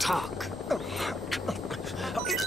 Talk.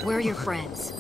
Where are your friends?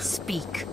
Speak.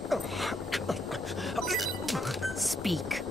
Speak.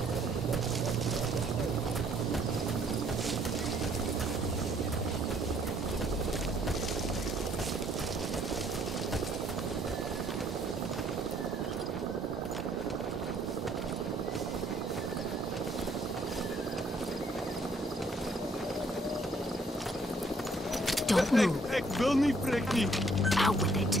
Out with it.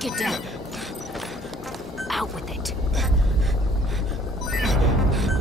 Get down. Out with it.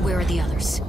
Where are the others?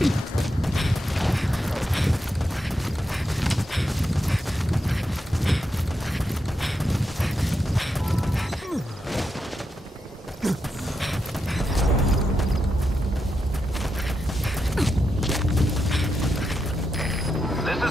This is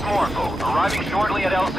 Morpho, arriving shortly at LZ.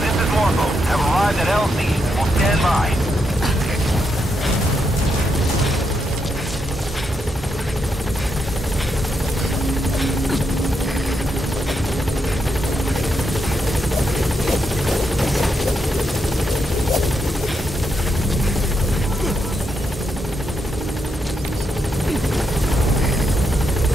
This is Morpho, have arrived at LZ. Will stand by.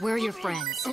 Where are your friends?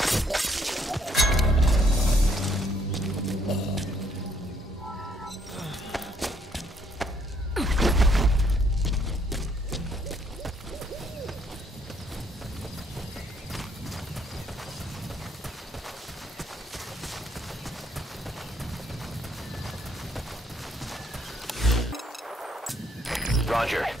Roger.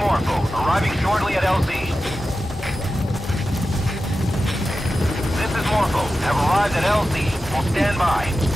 Is arriving shortly at LZ. This is Morpho, have arrived at LZ. Will stand by.